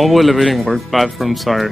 Mobile elevating work platforms are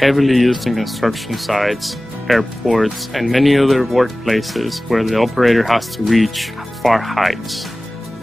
heavily used in construction sites, airports, and many other workplaces where the operator has to reach far heights.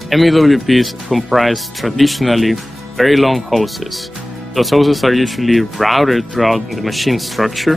MEWPs comprise traditionally very long hoses. Those hoses are usually routed throughout the machine structure,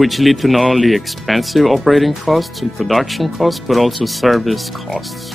which lead to not only expensive operating costs and production costs, but also service costs.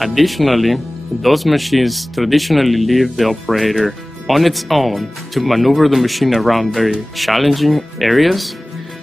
Additionally, those machines traditionally leave the operator on its own to maneuver the machine around very challenging areas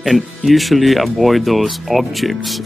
and usually avoid those objects.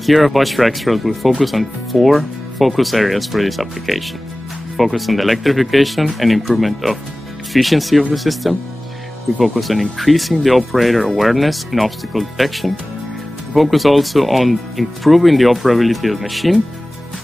Here at Bosch Rexroth, we focus on four focus areas for this application. Focus on the electrification and improvement of efficiency of the system. We focus on increasing the operator awareness and obstacle detection. We focus also on improving the operability of the machine,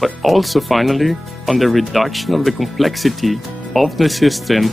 but also finally on the reduction of the complexity of the system,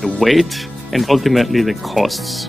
the weight, and ultimately the costs.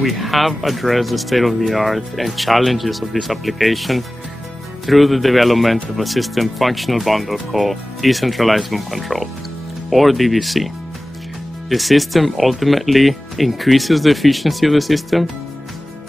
We have addressed the state of the art and challenges of this application through the development of a system functional bundle called Decentralized Boom Control, or DBC. The system ultimately increases the efficiency of the system,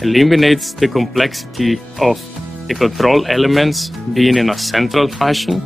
eliminates the complexity of the control elements being in a central fashion,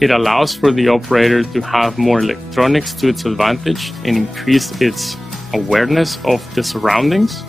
it allows for the operator to have more electronics to its advantage and increase its awareness of the surroundings,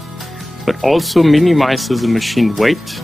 but also minimizes the machine weight,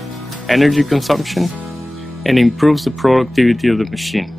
energy consumption, and improves the productivity of the machine.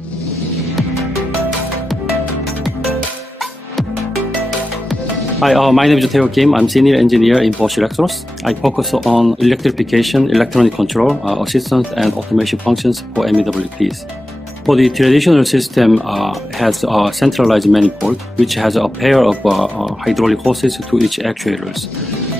Hi, uh, my name is Tae Kim. I'm senior engineer in Bosch Rexroth. I focus on electrification, electronic control, uh, assistance, and automation functions for MEWPs. For the traditional system uh, has a centralized manifold, which has a pair of uh, uh, hydraulic hoses to each actuators.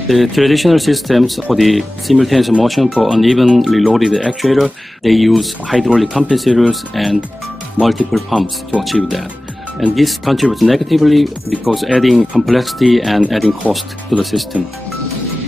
The traditional systems for the simultaneous motion for unevenly loaded actuator, they use hydraulic compensators and multiple pumps to achieve that. And this contributes negatively because adding complexity and adding cost to the system.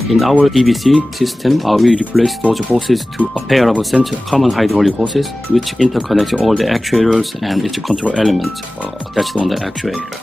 In our DBC system, uh, we replace those hoses to a pair of central common hydraulic hoses, which interconnects all the actuators and its control elements uh, attached on the actuator.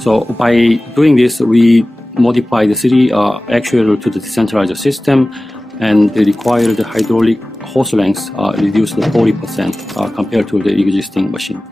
So by doing this, we modify the three uh, actuator to the decentralized system, and the required hydraulic hose length uh, reduced 40% uh, compared to the existing machine.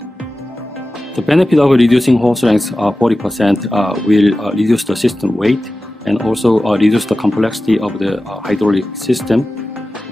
The benefit of reducing hose length 40% uh, will uh, reduce the system weight and also uh, reduce the complexity of the uh, hydraulic system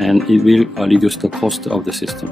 and it will uh, reduce the cost of the system.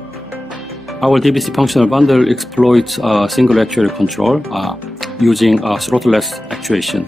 Our DBC functional bundle exploits uh, single actuator control uh, using uh, throttleless actuation.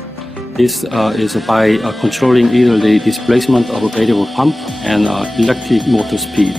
This is by controlling either the displacement of a variable pump and electric motor speed.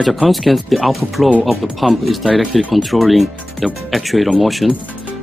As a consequence, the output flow of the pump is directly controlling the actuator motion.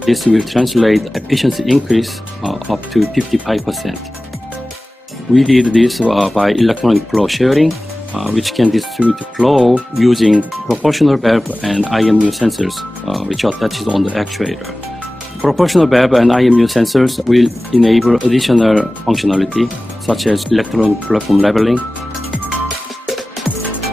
This will translate efficiency increase uh, up to 55%. We did this uh, by electronic flow sharing, uh, which can distribute flow using proportional valve and IMU sensors, uh, which are attached on the actuator. Proportional valve and IMU sensors will enable additional functionality, such as electronic platform leveling,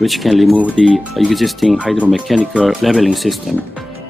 which can remove the existing hydromechanical leveling system.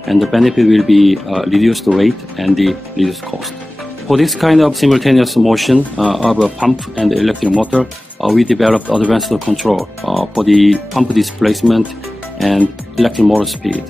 And the benefit will be uh, reduced weight and the reduced cost. For this kind of simultaneous motion uh, of a pump and electric motor, uh, we developed advanced control uh, for the pump displacement and electric motor speed.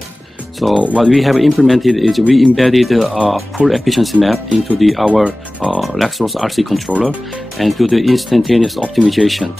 So what we have implemented is we embedded a full efficiency map into the our uh, Rexroth RC controller and do the instantaneous optimization.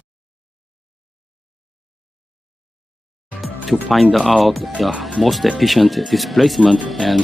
To find out the most efficient displacement and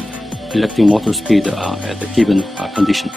electric motor speed uh, at the given uh, condition.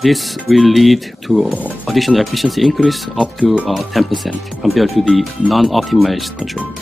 This will lead to additional efficiency increase up to 10% uh, compared to the non-optimized control.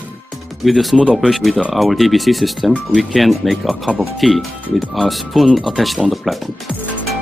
With the smooth operation with our DBC system, we can make a cup of tea with a spoon attached on the platform.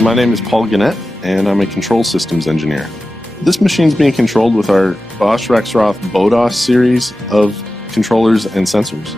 My name is Paul Gannett, and I'm a control systems engineer. This machine is being controlled with our Bosch Rexroth BODAS series of controllers and sensors,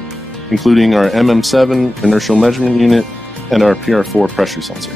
including our MM7 inertial measurement unit and our PR4 pressure sensor.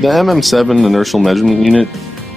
The MM7 inertial measurement unit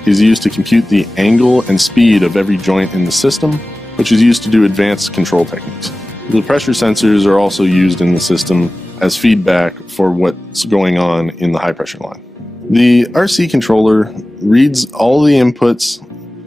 is used to compute the angle and speed of every joint in the system, which is used to do advanced control techniques. The pressure sensors are also used in the system as feedback for what's going on in the high pressure line. The RC controller reads all the inputs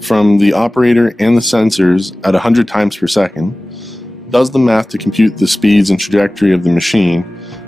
from the operator and the sensors at 100 times per second, does the math to compute the speeds and trajectory of the machine,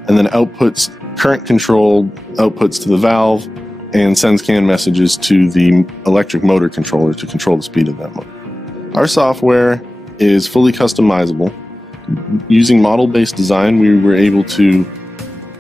and then outputs current controlled outputs to the valve and sends CAN messages to the electric motor controller to control the speed of that motor. Our software is fully customizable. Using model based design, we were able to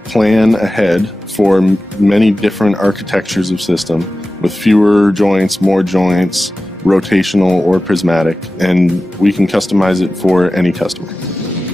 plan ahead for many different architectures of system with fewer joints, more joints, rotational or prismatic, and we can customize it for any customer.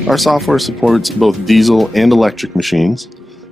Our software supports both diesel and electric machines,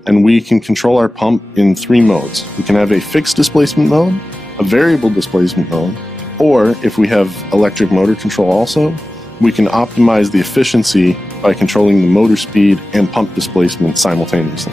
and we can control our pump in three modes. We can have a fixed displacement mode, a variable displacement mode, or if we have electric motor control also, we can optimize the efficiency by controlling the motor speed and pump displacement simultaneously.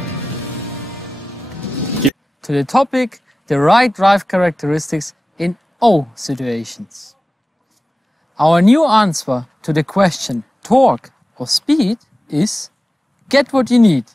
To the topic, the right drive characteristics in all situations. Our new answer to the question torque or speed is get what you need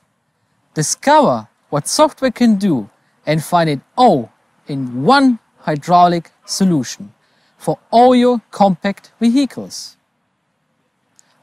Discover what software can do and find it all in one hydraulic solution for all your compact vehicles.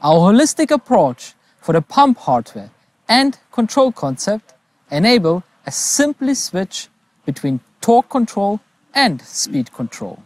Our holistic approach for the pump hardware and control concept enable a simply switch between torque control and speed control.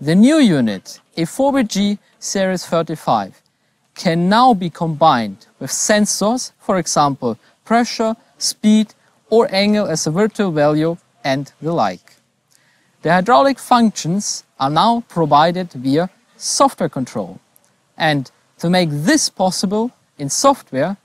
The new unit, A4VG Series 35, can now be combined with sensors, for example, pressure, speed, or angle as a virtual value, and the like. The hydraulic functions are now provided via software control. And to make this possible in software,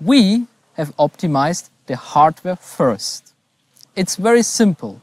we have optimized the hardware first. It's very simple.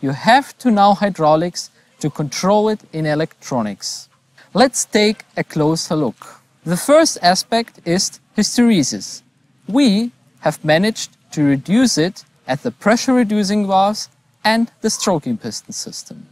You have to know hydraulics to control it in electronics. Let's take a closer look. The first aspect is hysteresis. We have managed to reduce it at the pressure reducing valves and the stroking piston system.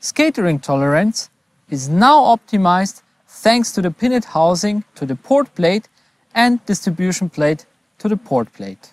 Scattering tolerance is now optimized thanks to the pinion housing to the port plate and distribution plate to the port plate.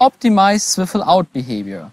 Optimized swivel out behavior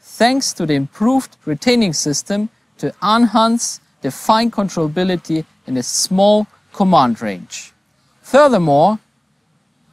thanks to the improved retaining system to enhance the fine controllability in a small command range. Furthermore,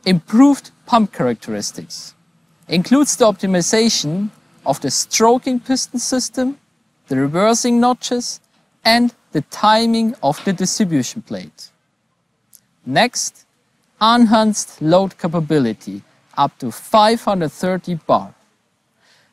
improved pump characteristics includes the optimization of the stroking piston system, the reversing notches, and the timing of the distribution plate. Next, enhanced load capability up to 530 bar.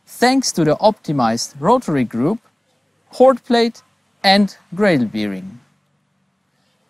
Thanks to the optimized rotary group, port plate, and cradle bearing.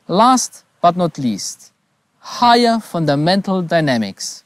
Last but not least, higher fundamental dynamics.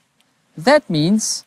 That means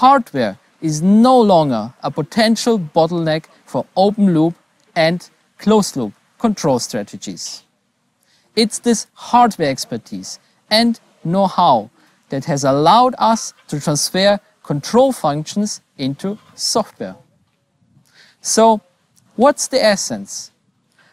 hardware is no longer a potential bottleneck for open loop and closed loop control strategies. It's this hardware expertise and know-how that has allowed us to transfer control functions into software. So, what's the essence?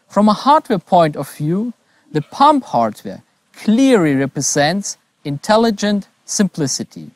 From a hardware point of view, the pump hardware clearly represents intelligent simplicity.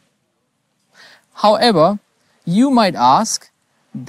However, you might ask,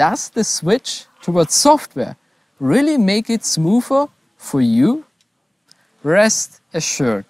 does the switch towards software really make it smoother for you? Rest assured,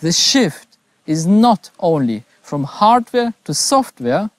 the shift is not only from hardware to software,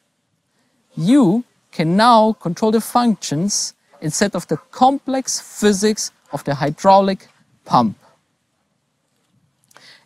you can now control the functions instead of the complex physics of the hydraulic pump.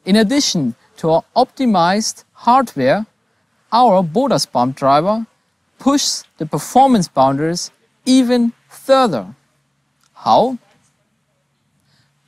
In addition to our optimized hardware, our Bodas pump driver pushes the performance boundaries even further. How?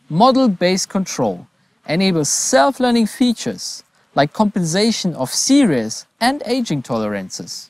Model-based control enables self-learning features like compensation of series and aging tolerances.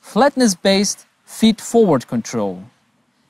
Flatness-based feed-forward control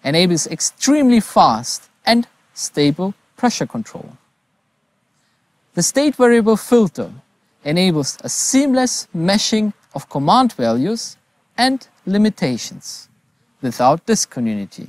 enables extremely fast and stable pressure control. The state variable filter enables a seamless meshing of command values and limitations without discontinuity.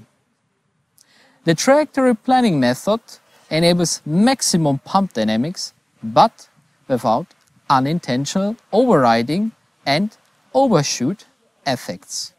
The trajectory planning method enables maximum pump dynamics but without unintentional overriding and overshoot effects.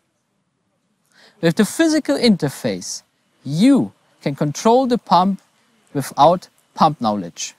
With the physical interface, you can control the pump without pump knowledge.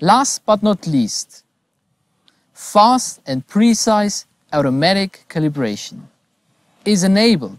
Last but not least, fast and precise automatic calibration is enabled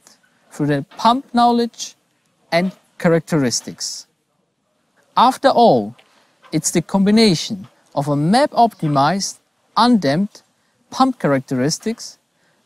through the pump knowledge and characteristics. After all, it's the combination of a map-optimized, undamped pump characteristics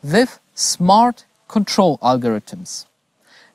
with smart control algorithms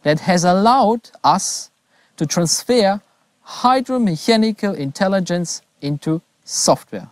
that has allowed us to transfer hydromechanical intelligence into software.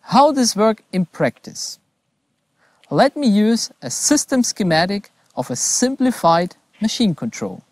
How this works in practice? Let me use a system schematic of a simplified machine control.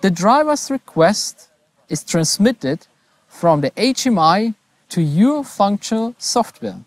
The driver's request is transmitted from the HMI to your functional software.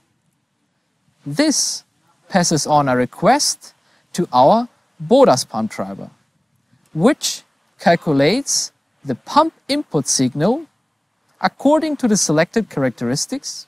This passes on a request to our BODAS pump driver, which calculates the pump input signal according to the selected characteristics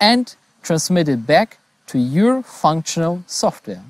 and transmit it back to your functional software.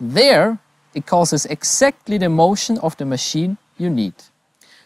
There, it causes exactly the motion of the machine you need.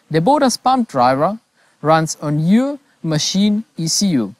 The BODAS pump driver runs on your machine ECU,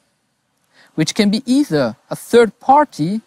which can be either a third-party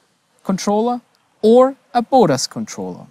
controller or a BODAS controller.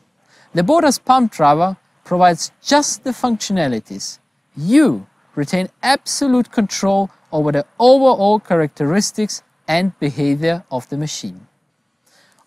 The BODAS pump driver provides just the functionalities. You retain absolute control over the overall characteristics and behavior of the machine.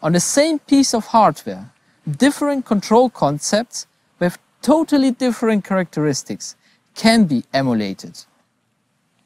On the same piece of hardware, different control concepts with totally different characteristics can be emulated.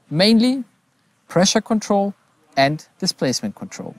Mainly pressure control and displacement control.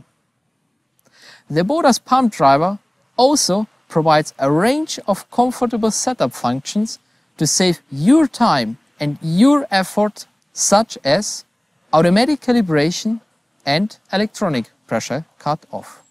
The BODAS pump driver also provides a range of comfortable setup functions to save your time and your effort such as automatic calibration and electronic pressure cut-off.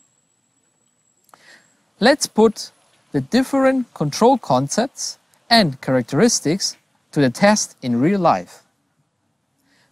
Let's put the different control concepts and characteristics to the test in real life.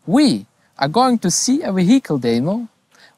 We are going to see a vehicle demo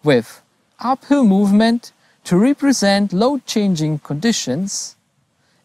with uphill movement to represent load changing conditions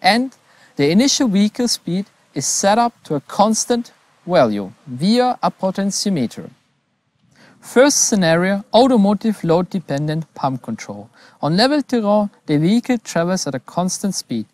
and the initial vehicle speed is set up to a constant value via a potentiometer. First scenario, automotive load-dependent pump control. On level terrain, the vehicle travels at a constant speed.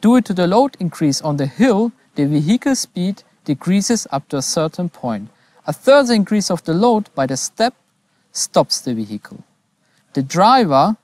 Due to the load increase on the hill, the vehicle speed decreases up to a certain point. A further increase of the load by the step stops the vehicle. The driver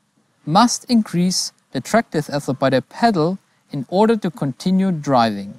must increase the tractive effort by the pedal in order to continue driving.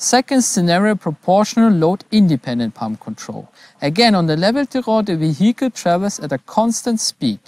Second scenario, proportional load independent pump control. Again, on the level terrain, the vehicle travels at a constant speed.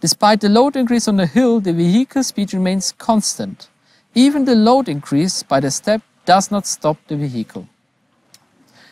Despite the load increase on the hill, the vehicle speed remains constant. Even the load increase by the step does not stop the vehicle.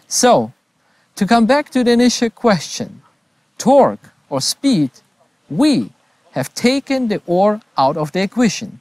So, to come back to the initial question, torque or speed, we have taken the or out of the equation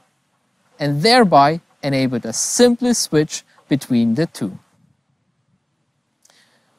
and thereby enabled a simple switch between the two.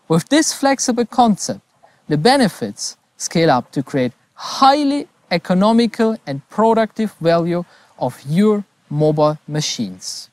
With this flexible concept, the benefits scale up to create highly economical and productive value of your mobile machines.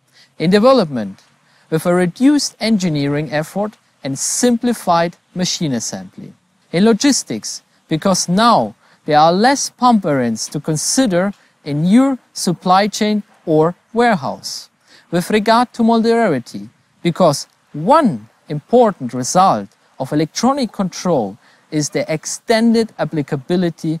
In development, with a reduced engineering effort and simplified machine assembly. In logistics, because now there are less pump variants to consider in your supply chain or warehouse with regard to modularity because one important result of electronic control is the extended applicability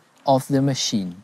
of the machine.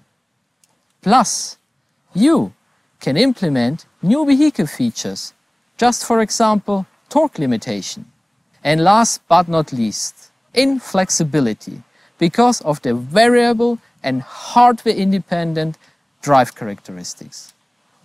Plus, you can implement new vehicle features, just for example, torque limitation. And last but not least, inflexibility, because of the variable and hardware independent drive characteristics.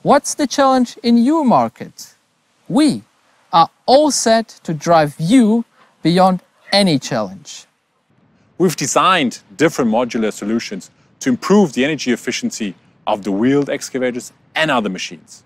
What's the challenge in your market? We are all set to drive you beyond any challenge. We've designed different modular solutions to improve the energy efficiency of the wheeled excavators and other machines.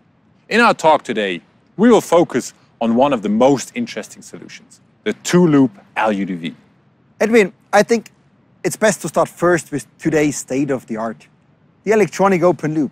In our talk today, we will focus on one of the most interesting solutions, the two-loop LUDV. Edwin, I think it's best to start first with today's state of the art, the electronic open loop,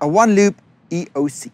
a one-loop EOC.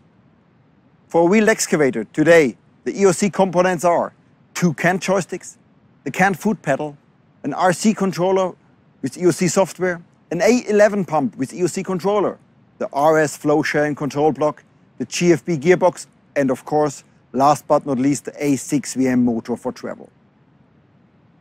For a wheeled excavator today, the EOC components are two CAN joysticks, the CAN foot pedal, an RC controller with EOC software, an A11 pump with EOC controller, the RS flow sharing control block, the GFB gearbox, and of course, last but not least, the A6 VM motor for travel.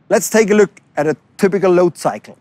Let's take a look at a typical load cycle.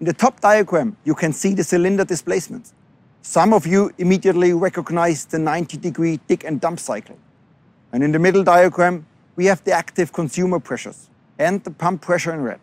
In the top diagram, you can see the cylinder displacements. Some of you immediately recognize the 90 degree dig and dump cycle. And in the middle diagram, we have the active consumer pressures and the pump pressure in red.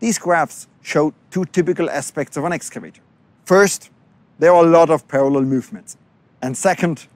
These graphs show two typical aspects of an excavator. First, there are a lot of parallel movements. And second,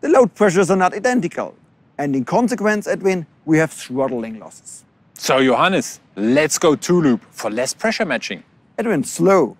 the load pressures are not identical. And in consequence, Edwin, we have throttling losses. So Johannes, let's go two-loop for less pressure matching. Edwin, slow.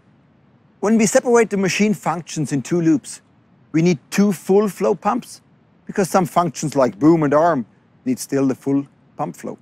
When we separate the machine functions in two loops, we need two full flow pumps because some functions like boom and arm need still the full pump flow.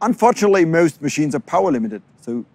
Unfortunately, most machines are power limited, so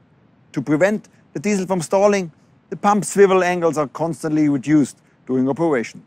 to prevent the diesel from stalling, the pump swivel angles are constantly reduced during operation.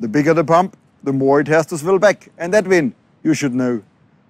The bigger the pump, the more it has to swivel back. And that Edwin, you should know,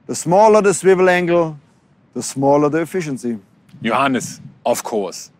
the smaller the swivel angle, the smaller the efficiency. Johannes, of course.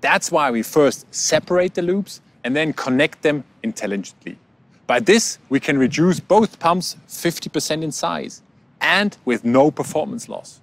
That's why we first separate the loops and then connect them intelligently. By this, we can reduce both pumps 50% in size and with no performance loss.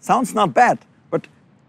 Sounds not bad, but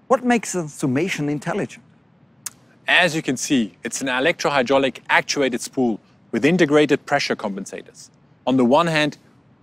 what makes a summation intelligent? As you can see, it's an electrohydraulic actuated spool with integrated pressure compensators. On the one hand,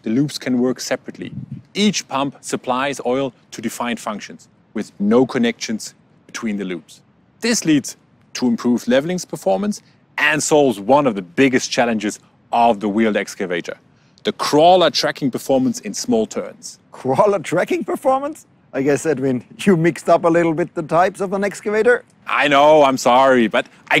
the loops can work separately. Each pump supplies oil to defined functions with no connections between the loops. This leads to improved levelings performance and solves one of the biggest challenges of the wheeled excavator, the crawler tracking performance in small turns. Crawler tracking performance? I guess, Edwin, you mixed up a little bit the types of an excavator? I know, I'm sorry, but I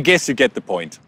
guess you get the point.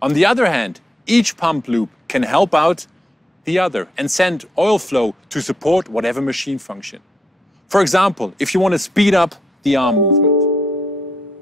On the other hand, each pump loop can help out the other and send oil flow to support whatever machine function. For example, if you want to speed up the arm movement.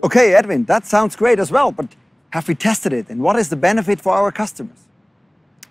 Okay, Edwin, that sounds great as well, but have we tested it and what is the benefit for our customers?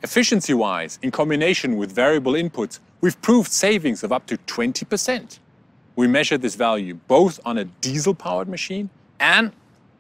Efficiency-wise, in combination with variable inputs, we've proved savings of up to 20%. We measure this value both on a diesel-powered machine and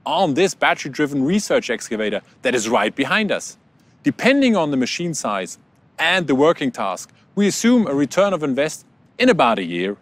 on this battery-driven research excavator that is right behind us. Depending on the machine size and the working task, we assume a return of invest in about a year.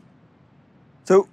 So,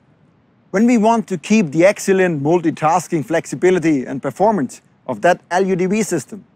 when we want to keep the excellent multitasking flexibility and performance of that LUDV system,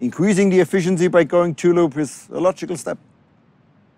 increasing the efficiency by going two-loop is a logical step.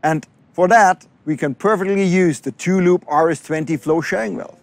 And for that, we can perfectly use the two-loop RS20 flow sharing valve.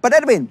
But Edwin,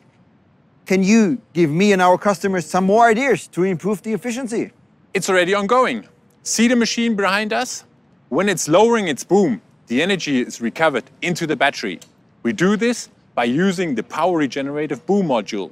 can you give me and our customers some more ideas to improve the efficiency? It's already ongoing. See the machine behind us? When it's lowering its boom, the energy is recovered into the battery. We do this by using the power regenerative boom module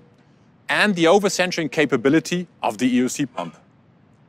and the overcentering capability of the EOC pump.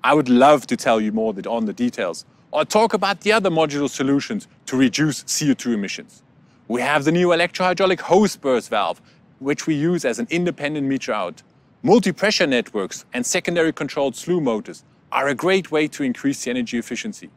I would love to tell you more on the details or talk about the other modular solutions to reduce CO2 emissions. We have the new electrohydraulic hose burst valve, which we use as an independent meter out. Multi-pressure networks and secondary controlled slew motors are a great way to increase the energy efficiency.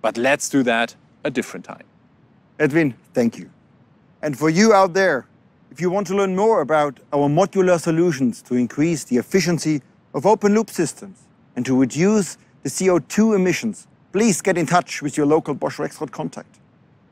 But let's do that a different time. Edwin, thank you. And for you out there, if you want to learn more about our modular solutions to increase the efficiency of open loop systems and to reduce the CO2 emissions, please get in touch with your local Bosch Rexroth contact.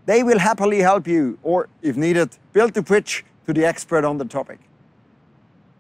They will happily help you, or if needed, build the bridge to the expert on the topic.